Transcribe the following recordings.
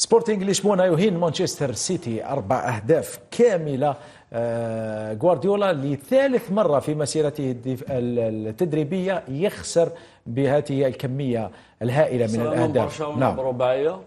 سبورتينغ لشبونه يهين مانشستر سيتي أربع أهداف كاملة آه، غوارديولا لثالث مرة في مسيرته التدريبية يخسر بهذه الكمية الهائلة من الأهداف. نعم. برباعية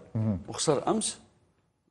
وخسر أمس.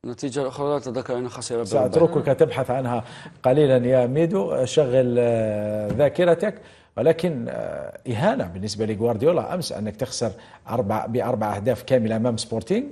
النتيجة الأخرى لا أتذكر أين خسر سأتركك تبحث بأربعة قليلا يا ميدو. شغل آه، ذاكرتك. ولكن آه، إهانة بالنسبة لغوارديولا أمس أنك تخسر أربع بأربع أهداف كاملة أمام سبورتينغ.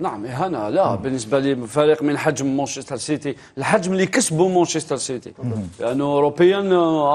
نعم إهانة لا بالنسبة لي فريق من حجم مانشستر سيتي الحجم اللي كسبه مانشستر سيتي. لأنه أوروبيا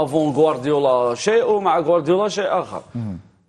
avant غوارديولا شيء ومع غوارديولا شيء آخر.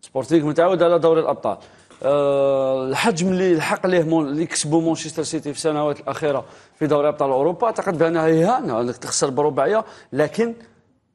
سبورتينغ متعود على دوري الأبطال. أه الحجم اللي الحق ليه اللي كسبه مانشستر سيتي في السنوات الأخيرة في دوري أبطال أوروبا أعتقد بأنها إهانة أنك تخسر برباعية لكن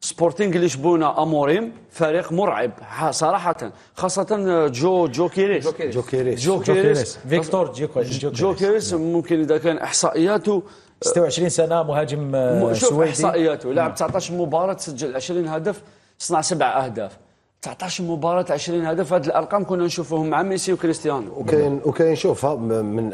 سبورتينغ لشبونه أموريم فريق مرعب صراحة خاصة جو جو كيريس جو كيريس جو كيريس فيكتور جو كيريس ممكن إذا كان إحصائياته 26 سنة مهاجم آه، سويدي. إحصائياته. لعب 19 مباراة سجل 20 هدف صنع سبع أهداف. 19 مباراة 20 هدف. هذه الأرقام كنا نشوفهم مع ميسي وكريستيانو. وكاين وكاين شوف من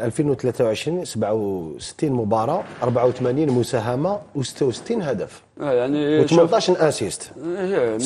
2023 67 مباراة 84 مساهمة و66 هدف. آه، يعني و18 assist.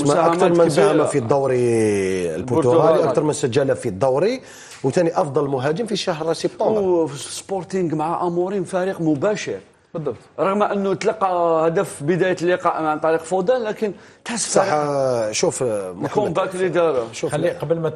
أكثر من ساهم في الدوري البرتغالي أكثر من سجل في الدوري. وثاني أفضل مهاجم في شهر سبتمبر سبورتينغ مع أموريم فريق مباشر. بالضبط رغم أنه تلقى هدف بداية اللقاء عن طريق فودان لكن تحس صح شوف محمد. باك اللي داره شوف خلي قبل ما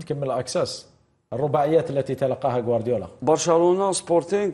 تكمل أكساس الرباعيات التي تلقاها غوارديولا. برشلونة سبورتينغ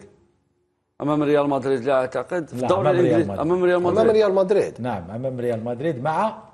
أمام ريال مدريد لا أعتقد. في الدوري الإنجليزي أمام ريال مدريد. امام ريال مدريد. نعم أمام ريال مدريد مع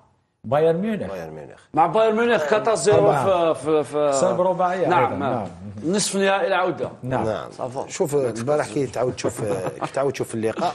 بايرن ميونخ. بايرن ميونخ. مع بايرن ميونخ 4 0 في في في صار رباعية نعم, نعم. نصف نهائي العودة. نعم, نعم. شوف البارح كي تعاود تشوف كي تعاود تشوف اللقاء.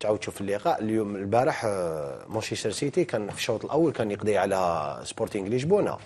تعاود تشوف اللقاء. اليوم البارح آه، مانشستر سيتي كان في الشوط الأول كان يقضي على سبورتينغ لشبونة.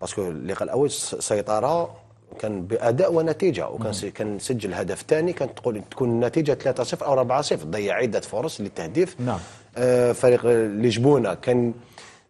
parce que اللقاء الأول سيطرة. كان بأداء ونتيجة وكان كان سجل هدف ثاني كانت تقول تكون النتيجة 3-0 أو 4-0 ضيع عدة فرص للتهديف. نعم. آه فريق لشبونة كان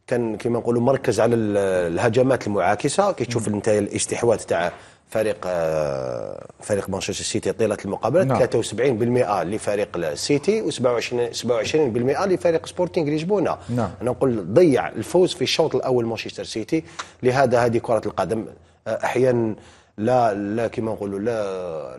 كان كما نقولوا مركز على الهجمات المعاكسة. كي تشوف انت الاستحواذ تاع فريق آه، فريق مانشستر سيتي طيلة المقابلة. نعم. 73% لفريق السيتي و27 27% لفريق سبورتينغ لشبونة. نعم. أنا نقول ضيع الفوز في الشوط الأول مانشستر سيتي لهذا هذه كرة القدم. آه، أحيانا لا لا كما نقولوا لا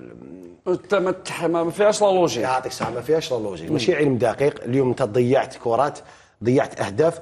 ما فيهاش la logique يعطيك الصحة ما فيهاش لا لوجيك ماشي علم دقيق. اليوم انت ضيعت كرات ضيعت أهداف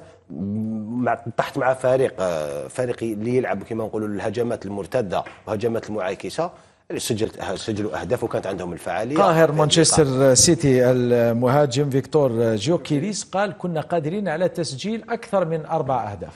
طحت مع فريق آه، فريق اللي يلعب كما نقولوا الهجمات المرتدة وهجمات المعاكسة. اللي سجلت سجلوا أهداف وكانت عندهم الفعالية. قاهر مانشستر سيتي المهاجم فيكتور جوكيريس قال كنا قادرين على تسجيل أكثر من أربع أهداف.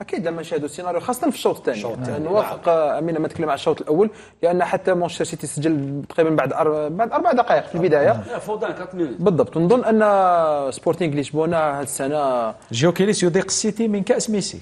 أكيد لما نشاهدوا السيناريو خاصة في الشوط الثاني. نوافق امين لما تكلم على الشوط الأول لأن حتى مانشستر سيتي سجل تقريبا بعد أر... بعد أربع دقائق في البداية. فودان بالضبط. ونظن أن سبورتينغ لشبونه هذه السنة جوكيريس يذيق السيتي من كأس ميسي.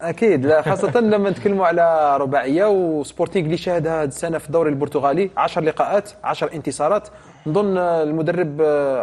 أكيد لا خاصة لما نتكلموا على رباعية وسبورتينغ اللي شاهدها هذه السنة في الدوري البرتغالي. 10 لقاءات 10 انتصارات. نظن المدرب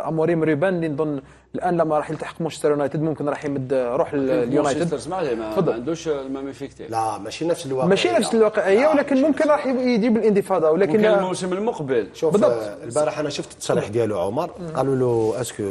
اموريم روبان اللي نظن الآن لما راح يلتحق مانشستر يونايتد ممكن راح يمد روح اليونايتد اسمع لي ما عندوش الـ même effectif لا ماشي نفس الواقعية. ماشي نفس الواقعية ولكن ممكن راح يجيب الانتفاضة ولكن ممكن الموسم المقبل. شوف بالضبط. البارح أنا شفت التصريح ديالو عمر. قالوا له est-ce que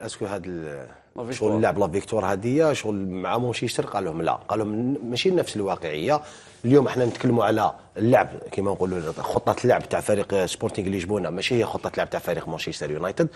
est-ce que هذا شغل اللعب لا فيكتور هذه شغل مع مانشستر قال لهم لا. قال لهم ماشي نفس الواقعية. اليوم إحنا نتكلموا على اللعب كما نقولوا خطة اللعب تاع فريق سبورتينغ لشبونه ماشي هي خطة اللعب تاع فريق مانشستر يونايتد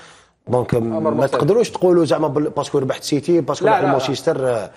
donc ما تقدروش تقولوا زعما parce que ربحت سيتي parce que ربحت مانشستر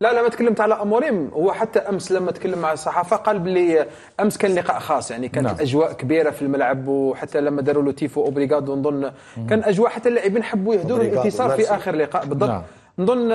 لا لا ما تكلمت على اموريم هو حتى أمس لما تكلم مع الصحافة قال بلي أمس كان لقاء خاص يعني كانت نعم. أجواء كبيرة في الملعب وحتى لما داروا له تيفو أوبريغادو نظن كان أجواء حتى اللاعبين حبوا يهدوا الانتصار في آخر لقاء بالضبط نعم. نظن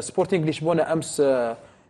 سبورتينغ لشبونة أمس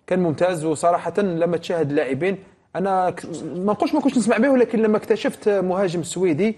كان ممتاز وصراحة لما تشاهد اللاعبين أنا ما نقولش ما كنتش نسمع به ولكن لما اكتشفت مهاجم سويدي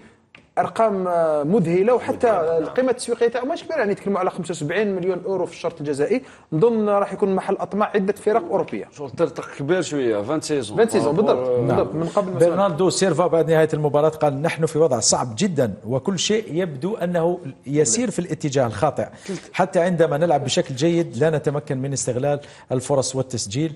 أرقام آه، مذهلة وحتى القيمة التسويقية تاعو ماشي كبيرة. يعني نتكلموا على 75 مليون أورو في الشرط الجزائي. نظن راح يكون محل أطماع عدة فرق أوروبية. ترتق كبير شوية 20 saisons 20 saisons بالضبط نعم. بالضبط. من قبل برناردو سيلفا بعد نهاية المباراة قال نحن في وضع صعب جدا وكل شيء يبدو أنه يسير في الاتجاه الخاطئ. حتى عندما نلعب بشكل جيد لا نتمكن من استغلال الفرص والتسجيل.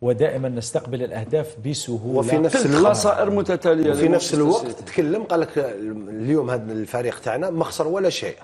ودائما نستقبل الأهداف بسهولة. وفي نفس الوقت خسائر متتالية في نفس الوقت تكلم قال لك اليوم هذا الفريق تاعنا ما خسر ولا شيء.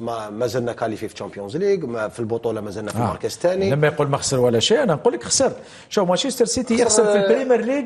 ما ما زلنا qualifiés في Champions League في البطولة ما زلنا في المركز الثاني. لما يقول ما خسر ولا شيء أنا نقول لك خسر. شوف مانشستر سيتي يخسر في ال Premier League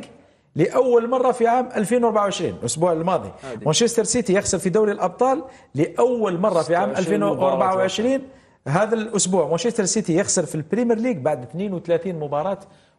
لأول مرة في عام 2024 الأسبوع الماضي. مانشستر سيتي يخسر في دوري الأبطال لأول مرة في عام 2024 هذا الأسبوع. مانشستر سيتي يخسر في ال Premier League بعد 32 مباراة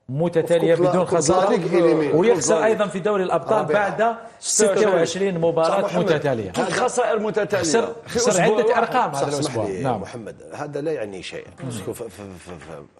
متتالية بدون خسارة. ويخسر أيضا في دوري الأبطال بعد 26 مباراة متتالية. خسائر متتالية. خسر, خسر عدة أرقام هذا الأسبوع. نعم. محمد هذا لا يعني شيء.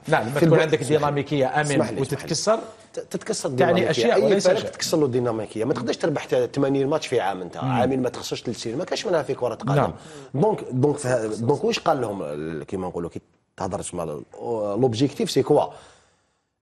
نعم لما تكون عندك ديناميكية آمن وتتكسر. تتكسر يعني أشياء وليس تتكسر له الديناميكية. ما تقدرش تربح 80 ماتش في عام أنت. عامين ما تخسرش ثلاث سنين ما كاش منها في كرة قدم. نعم. donc donc donc واش قال لهم؟ كيما نقولوا كي تهضرش مع l'objectif c'est quoi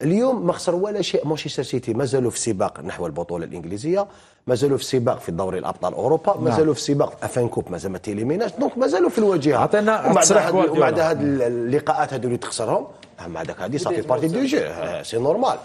اليوم ما خسر ولا شيء. مانشستر سيتي ما زالوا في سباق نحو البطولة الإنجليزية ما زالوا في سباق في دوري الأبطال أوروبا ما نعم. في سباق la coupe ما زال ما تيليميناش donc ما زالوا في الواجهة. عطينا وبعد هذه اللقاءات هذو اللي تخسرهم مع ذاك هذه صافي partie du jeu c'est normal.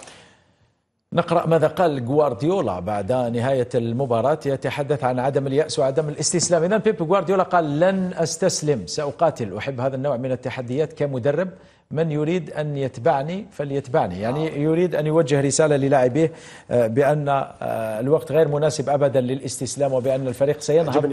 نقرأ ماذا قال غوارديولا بعد نهاية المباراة يتحدث عن عدم اليأس وعدم الاستسلام. إذا بيب غوارديولا قال لن أستسلم سأقاتل. أحب هذا النوع من التحديات كمدرب. من يريد أن يتبعني فليتبعني. يعني آه. يريد أن يوجه رسالة للاعبيه آه، بأن آه، الوقت غير مناسب أبدا للاستسلام وبأن الفريق سينهض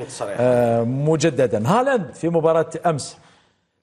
مجددا. هالاند في مباراة أمس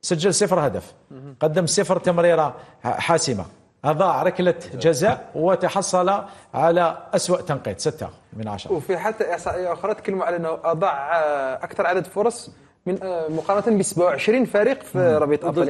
سجل صفر هدف قدم صفر تمريرة حاسمة. أضاع ركلة جزاء وتحصل على أسوأ تنقيط. ستة من عشرة. وفي حتى إحصائية أخرى تكلموا على أنه أضاع أكثر عدد فرص من آه، مقارنة ب 27 فريق في رابطة ابطال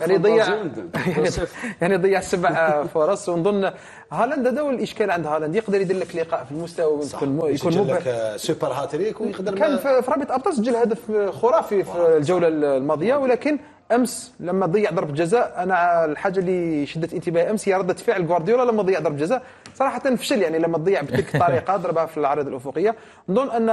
يعني ضيع يعني, ضيع سبع فرص. ونظن هالاند هذا هو الإشكال عند هالاند. يقدر يدير لك لقاء في المستوى يكون يكون لك super hat-trick ويقدر كان في رابطة ابطال سجل هدف خرافي في الجولة الماضية. ولكن أمس لما ضيع ضربة جزاء أنا الحاجة اللي شدت انتباهي أمس هي ردة فعل جوارديولا لما ضيع ضربة جزاء. صراحة فشل يعني لما تضيع بتلك الطريقة ضربها في العرض الأفقية. نظن أن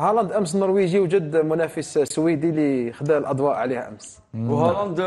هالاند أمس النرويجي وجد منافس سويدي اللي خدا الأضواء عليها أمس. وهالاند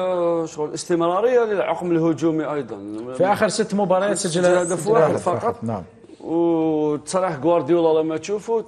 شغل استمرارية للعقم الهجومي أيضا. في آخر ست مباريات سجل هدف واحد فقط نعم. وتصريح جوارديولا لما تشوفه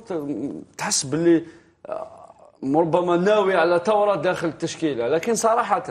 تحس باللي ربما ناوي على ثورة داخل التشكيلة. لكن صراحة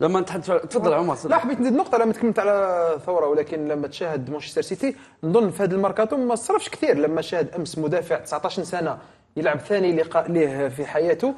لما تفضل عمر لا حبيت نزيد نقطة. لما تكلمت على ثورة ولكن لما تشاهد مانشستر سيتي نظن في هذا الماركاتو ما صرفش كثير. لما شاهد أمس مدافع 19 سنة يلعب ثاني لقاء له في حياته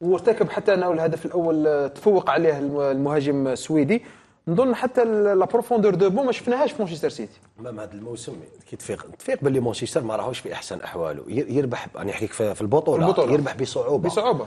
وارتكب حتى أنه الهدف الأول تفوق عليه المهاجم السويدي. نظن حتى la profondeur de banc ما شفناهاش في مانشستر سيتي امام هذا الموسم كي تفيق تفيق باللي مانشستر ما راهوش في أحسن أحواله. يربح أنا نحكيك في البطولة, البطولة. يربح بصعوبة. بصعوبة.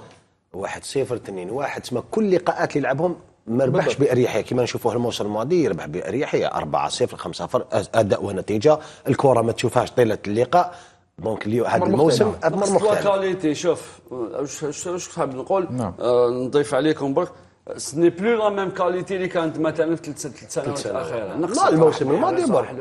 واحد صفر اثنين واحد. تسمى كل لقاءات اللي يلعبهم ما ربحش بأريحية. كما نشوفوه الموسم الماضي يربح بأريحية. 4 0 5 0 أداء ونتيجة. الكره ما تشوفهاش طيلة اللقاء. donc اليوم هذا الموسم أمر مختلف. qualité شوف واش حاب نقول؟ نعم. آه نضيف عليكم برك. ce n'est plus la même qualité اللي كانت مثلا في ثلاث سنوات الاخيره نقص الموسم الماضي راح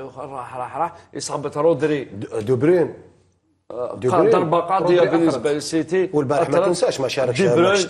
راح راح اصابه رودري دوبرين ضربة قاضية بالنسبة للسيتي. والبارح ما تنساش ما شاركش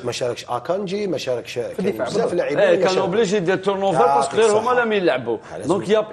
ما شاركش أكانجي ما شاركش بزاف لاعبين إيه كان obligé يدير turnover parce que غير هما لم يلعبوا donc y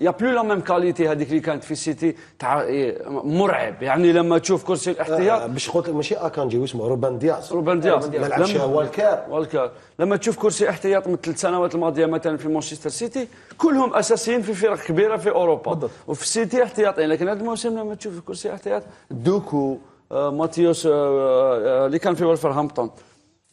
a y a plus la même qualité هذيك اللي كانت في السيتي. تاع مرعب. يعني لما تشوف كرسي الاحتياط باش قلت ماشي أكانجي واسمه روبان دياز. روبان دياز. ما لعبش والكار والكار لما تشوف كرسي احتياط من الثلاث سنوات الماضية مثلا في مانشستر سيتي كلهم أساسيين في فرق كبيرة في أوروبا. وفي السيتي احتياطيين لكن هذا الموسم لما تشوف كرسي احتياط دوكو آه ماتيوس آه آه اللي كان في ولفرهامبتون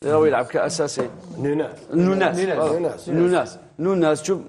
راهو يلعب كأساسي. نوناس. نوناس. نوناس. نوناس. نوناس. شوف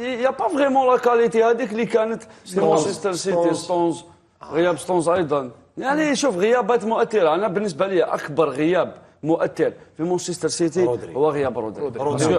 y a pas vraiment la qualité هذيك اللي كانت في مانشستر سيتي ستونز غياب ستونز أيضا. يعني شوف غيابات مؤثره أنا بالنسبة لي أكبر غياب مؤثر في مانشستر سيتي رودري. هو غياب رودري. رودري,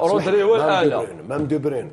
رودري. هو الآلة. même دي برين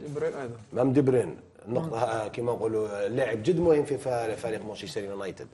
même دي برين النقطة كما نقولوا لاعب جد مهم في فريق مانشستر يونايتد.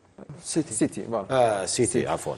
سيتي. سيتي آه سيتي عفوا.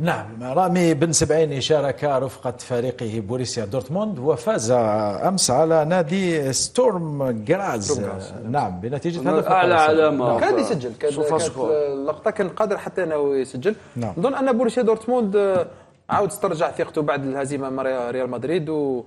نعم رامي بن سبعين شارك رفقة فريقه بوريسيا دورتموند وفاز أمس على نادي ستورم جراز نعم بنتيجة هدف أعلى علامة كان يسجل كانت اللقطة كان قادر حتى أنه يسجل. نعم. نظن أن بوريسيا دورتموند عاود استرجع ثقته بعد الهزيمة مع ريال مدريد و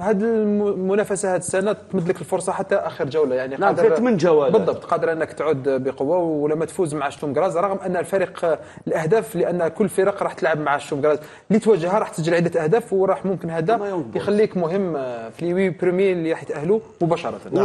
هذه المنافسة هذه السنة تمد لك الفرصة حتى آخر جولة يعني نعم قادر ثمان جولات بالضبط قادر أنك تعود بقوة ولما تفوز مع شتوم غراز رغم أن الفريق الأهداف لأن كل فرق راح تلعب مع شتوم غراز اللي تواجهها راح تسجل عدة أهداف وراح ممكن هذا يخليك مهم في الوي بريمير اللي راح يتأهلوا مباشرة. نعم.